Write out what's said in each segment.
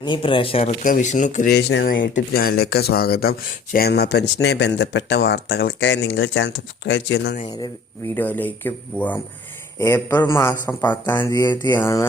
ഈ പ്രേക്ഷകർക്ക് വിഷ്ണു ക്രിയേഷൻ എന്ന യൂട്യൂബ് ചാനലിലേക്ക് സ്വാഗതം. ക്ഷേമ പെൻഷനെ ബന്ധപ്പെട്ട വാർത്തകൾക്കായി നിങ്ങൾ ചാനൽ സബ്സ്ക്രൈബ് ചെയ്യുന്ന നേരെ വീഡിയോയിലേക്ക് പോവാം. ഏപ്രിൽ മാസം പത്താം തീയതിയാണ്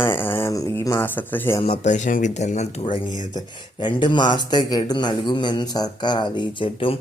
ഈ മാസത്തെ ക്ഷേമ പെൻഷൻ വിതരണം തുടങ്ങിയത്. രണ്ട് മാസത്തെ ഗഡു നൽകുമെന്ന് സർക്കാർ അറിയിച്ചിട്ടും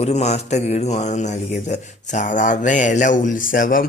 ഒരു മാസത്തെ ഗഡുവാണ് നൽകിയത്. സാധാരണ എല്ലാ ഉത്സവം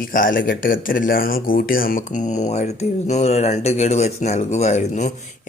ഈ കാലഘട്ടത്തിലെല്ലാം കൂട്ടി നമുക്ക് മൂവായിരത്തി ഇരുന്നൂറ് രണ്ട് ഗഡു വെച്ച് നൽകുമായിരുന്നു.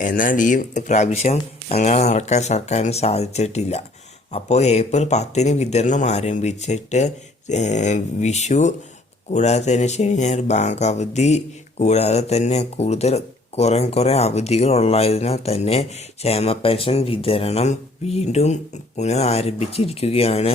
എന്നാൽ ഈ പ്രാവശ്യം അങ്ങനെ നടക്കാൻ സർക്കാരിന് സാധിച്ചിട്ടില്ല. അപ്പോൾ ഏപ്രിൽ പത്തിന് വിതരണം ആരംഭിച്ചിട്ട് വിഷു കൂടാതെ തന്നെ ശനി ബാങ്ക് അവധി കൂടാതെ തന്നെ കൂടുതൽ കുറേ കുറേ അവധികൾ ഉള്ളതിനാൽ തന്നെ ക്ഷേമ പെൻഷൻ വിതരണം വീണ്ടും പുനർ ആരംഭിച്ചിരിക്കുകയാണ്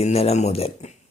ഇന്നലെ മുതൽ.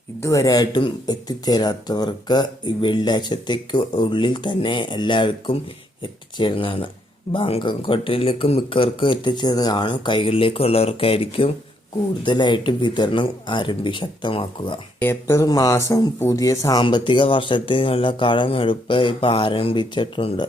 ഇതുവരെയായിട്ടും എത്തിച്ചേരാത്തവർക്ക് വെള്ളിയാഴ്ചത്തേക്ക് ഉള്ളിൽ തന്നെ എല്ലാവർക്കും എത്തിച്ചേരുന്നതാണ്. ബാങ്ക് അക്കൗണ്ടിലേക്ക് മിക്കവർക്കും എത്തിച്ചേരുന്നതാണ്. കൈകളിലേക്കുള്ളവർക്കായിരിക്കും കൂടുതലായിട്ടും വിതരണം ആരംഭി ശക്തമാക്കുക. ഏപ്രിൽ മാസം പുതിയ സാമ്പത്തിക വർഷത്തിനുള്ള കടമെടുപ്പ് ഇപ്പോൾ ആരംഭിച്ചിട്ടുണ്ട്.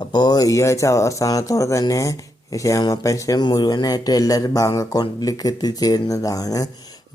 അപ്പോൾ ഈ ആഴ്ച അവസാനത്തോടെ തന്നെ ക്ഷേമ പെൻഷൻ മുഴുവനായിട്ട് എല്ലാവരും ബാങ്ക് അക്കൗണ്ടിലേക്ക് എത്തിച്ചേരുന്നതാണ്.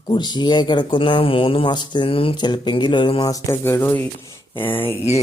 കുടിശ്ശികയായി കിടക്കുന്ന മൂന്ന് മാസത്തിൽ നിന്നും ചിലപ്പെങ്കിൽ ഒരു മാസത്തെ ഗഡു ഈ ഈ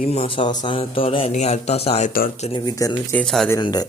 ഈ മാസം അവസാനത്തോടെ അല്ലെങ്കിൽ അടുത്ത മാസം ആദ്യത്തോടെ തന്നെ വിതരണം ചെയ്യാൻ സാധ്യതയുണ്ട്.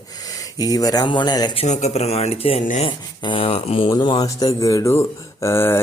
ഈ വരാൻ പോണ ഇലക്ഷനൊക്കെ പ്രമാണിച്ച് തന്നെ മൂന്ന് മാസത്തെ ഗഡു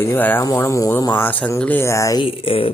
ഇനി വരാൻ പോണ മൂന്ന് മാസങ്ങളിലായി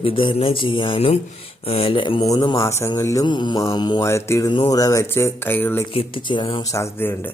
വിതരണം ചെയ്യാനും മൂന്ന് മാസങ്ങളിലും മൂവായിരത്തി ഇരുന്നൂറ് വെച്ച് കൈകളിലേക്ക് എത്തിച്ചേരാനും സാധ്യതയുണ്ട്.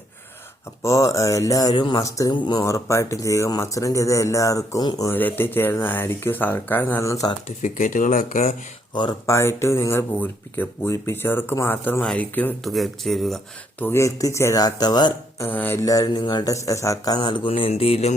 അപ്പോൾ എല്ലാവരും മസ്റ്ററിങ് ഉറപ്പായിട്ടും ചെയ്യുക. മസ്റ്ററിങ് ചെയ്ത എല്ലാവർക്കും എത്തിച്ചേരുന്നതായിരിക്കും. സർക്കാർ നൽകുന്ന സർട്ടിഫിക്കറ്റുകളൊക്കെ ഉറപ്പായിട്ടും നിങ്ങൾ പൂരിപ്പിക്കുക. പൂരിപ്പിച്ചവർക്ക് മാത്രമായിരിക്കും തുക എത്തിച്ചേരുക. തുക എത്തിച്ചേരാത്തവർ എല്ലാവരും നിങ്ങളുടെ സർക്കാർ നൽകുന്ന എന്തെങ്കിലും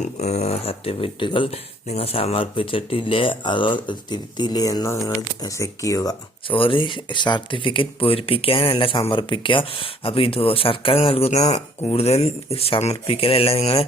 സർട്ടിഫിക്കറ്റുകൾ നിങ്ങൾ സമർപ്പിച്ചിട്ടില്ലേ? അതോ തിരുത്തിയില്ലേ എന്നോ നിങ്ങൾ ചെക്ക് ചെയ്യുക. സോറി സർട്ടിഫിക്കറ്റ് പൂരിപ്പിക്കാനല്ല സമർപ്പിക്കുക. അപ്പോൾ ഇത് സർക്കാർ നൽകുന്ന കൂടുതൽ സമർപ്പിക്കലല്ല നിങ്ങൾ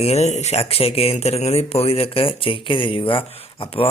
നിങ്ങൾ അക്ഷയ കേന്ദ്രങ്ങളിൽ പോയി ഇതൊക്കെ ചെക്ക് ചെയ്യുക. അപ്പോൾ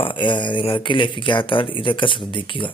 നിങ്ങൾക്ക് ലഭിക്കാത്തവർ ഇതൊക്കെ ശ്രദ്ധിക്കുക.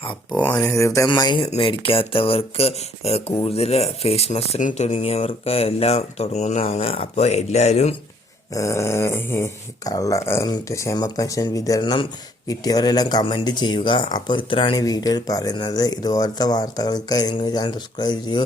അപ്പോൾ അനധികൃതമായി മേടിക്കാത്തവർക്ക് കൂടുതൽ ഫേസ് മസ്റ്റിന് തുടങ്ങിയവർക്ക് എല്ലാം തുടങ്ങുന്നതാണ്. അപ്പോൾ എല്ലാവരും കള്ള ക്ഷേമ പെൻഷൻ വിതരണം കിട്ടിയവരെല്ലാം കമന്റ് ചെയ്യുക. അപ്പോൾ ഇത്രയാണ് ഈ വീഡിയോയിൽ പറയുന്നത്. ഇതുപോലത്തെ വാർത്തകൾക്ക് നിങ്ങൾ ചാനൽ സബ്സ്ക്രൈബ് ചെയ്യൂ.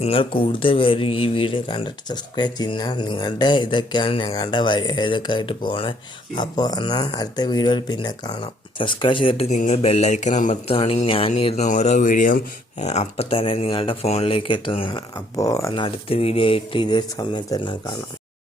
നിങ്ങൾ കൂടുതൽ പേര് ഈ വീഡിയോ കണ്ടിട്ട് സബ്സ്ക്രൈബ് ചെയ്യുന്ന നിങ്ങളുടെ ഇതൊക്കെയാണ് ഞങ്ങളുടെ ഇതൊക്കെ ആയിട്ട് പോകണേ അപ്പോൾ എന്നാൽ അടുത്ത വീഡിയോയിൽ പിന്നെ കാണാം. സബ്സ്ക്രൈബ് ചെയ്തിട്ട് നിങ്ങൾ ബെല്ലൈക്കൺ അമർത്തുകയാണെങ്കിൽ ഞാൻ ഇടുന്ന ഓരോ വീഡിയോയും അപ്പം തന്നെ നിങ്ങളുടെ ഫോണിലേക്ക് എത്തുന്നതാണ്. അപ്പോൾ അന്ന് അടുത്ത വീഡിയോ ആയിട്ട് ഇതേ സമയത്ത് തന്നെ കാണാം.